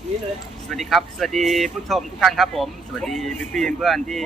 วัสดีครับ สวัสดีผู้ชมทุกท่านครับผม สวัสดีพี่พี่ๆเพื่อนๆที่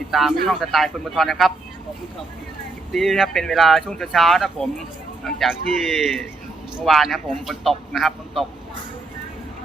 ติดตามช่องสไตล์คนบนทอนนะครับคลิปนี้นะครับเป็นเวลาช่วงเช้าๆนะครับผม หลังจากที่เมื่อวานนะครับผมฝนตกนะครับฝนตก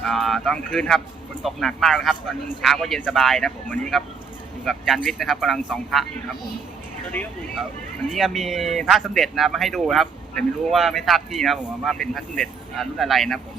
อ่าตอนกลางคืนครับฝนตกหนักมากนะครับตอนเช้าก็เย็นสบายนะครับผมวันนี้ครับอยู่กับจันวิทย์นะครับกำลังสองพระอยู่นะครับผมสวัสดีครับผมครับวันนี้มีพระสมเด็จนะมาให้ดูนะครับ แต่ไม่รู้ว่าไม่ทราบที่นะครับผมว่าเป็นพระสมเด็จอ่ารุ่นอะไรนะครับผม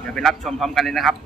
เดี๋ยวไปรับชมพร้อมกันเลยนะครับ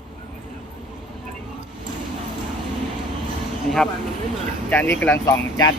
นี่ครับมันไม่มาจานนี้กำลังส่องจาน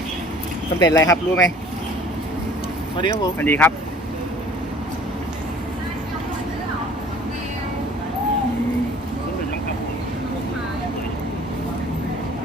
สมเด็จอะไรครับรู้ไหมสวัสดีครับผมสวัสดีครับ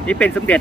นี่เป็นสมเด็จ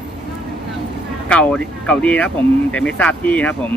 เก่าเก่าดีนะครับผมแต่ไม่ทราบที่นะครับผม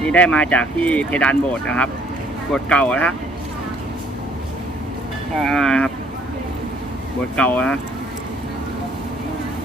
นี่ได้มาจากที่เพดานโบสถ์นะครับโบสถ์เก่านะฮะ อ่าครับโบสถ์เก่านะ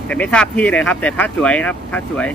แต่ไม่ทราบที่เลยครับ แต่พระสวยนะครับพระสวย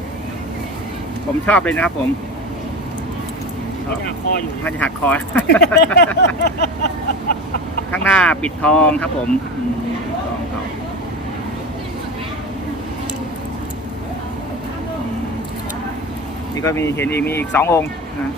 ผมชอบเลยนะครับ ผมเขาหักคออยู่พระจะหักคอ ข้างหน้าปิดทองครับ ผมอืมปิดทองเก่าอืมนี่ก็มีเห็นอีกมีอีกสององค์นะ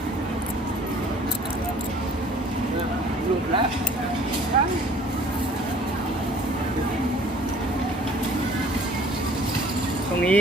หลุดแล้ว ตรงนี้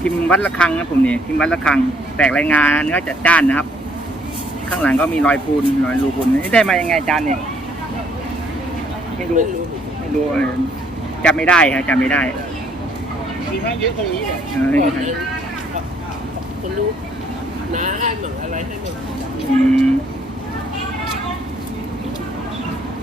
พิมพ์วัดระฆังนะผมนี่พิมพ์วัดระฆัง แตกรายงานเนื้อจัดจ้านนะครับ ข้างหลังก็มีรอยปูนรอยรูปูนนี่ได้มายังไงจานเนี่ยไม่รู้ไม่รู้ไม่รู้เออจำไม่ได้ครับจำไม่ได้มีพระเยอะตรงนี้เนี่ยเออนี่ครับคนรู้น้าให้เหมือนอะไรให้เหมือน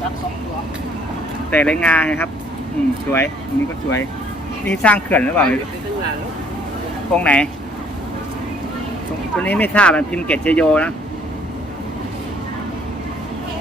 อืมรักสองตัวแต่รายงานนะครับ อืมสวยอันนี้ก็สวย นี่สร้างเขื่อนหรือเปล่าไปตั้งนานแล้วตรงไหนตรงตัวนี้ไม่ทราบมันพิมพ์เกตชโยนะ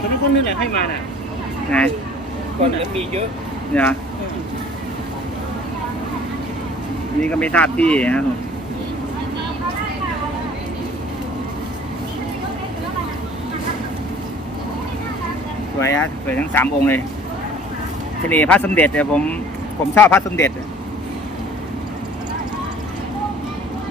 คนที่คนนี่แหละให้มาน่ะนะก่อนนั้นมีเยอะเนี่ยอันนี้ก็ไม่ทราบที่นะครับผม สวยฮะสวยทั้งสามองค์เลยเสน่ห์พระสมเด็จเนี่ยผมผมชอบพระสมเด็จ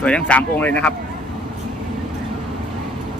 สวยทั้งสามองค์เลยนะครับ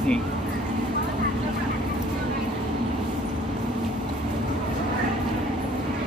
นี่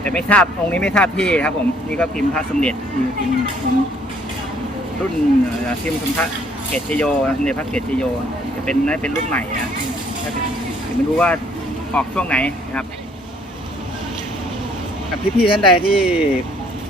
แต่ไม่ทราบองค์นี้ไม่ทราบที่ครับผม นี่ก็พิมพ์พระสมเด็จพิมพ์ รุ่นเอ่อพิมพ์พระเกตชโยสมเด็จพระเกตชโย จะเป็นน่าเป็นรุ่นใหม่นะถ้าไม่รู้ว่าออกช่วงไหนนะครับกับพี่ๆท่านใดที่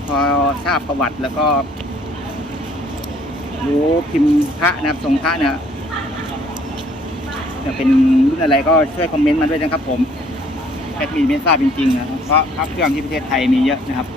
พอทราบประวัติแล้วก็ รู้พิมพ์พระนะครับทรงพระเนี่ยจะเป็นรุ่นอะไรก็ช่วยคอมเมนต์มาด้วยนะครับผมแอดมินไม่ทราบจริงๆนะเพราะพระเครื่องที่ประเทศไทยมีเยอะนะครับ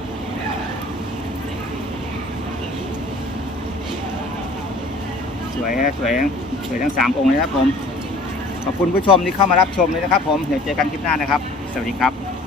วยสวยสวยทั้งสามองค์เลยครับผม ขอบคุณผู้ชมที่เข้ามารับชมเลยนะครับผม เดี๋ยวเจอกันคลิปหน้านะครับ สวัสดีครับ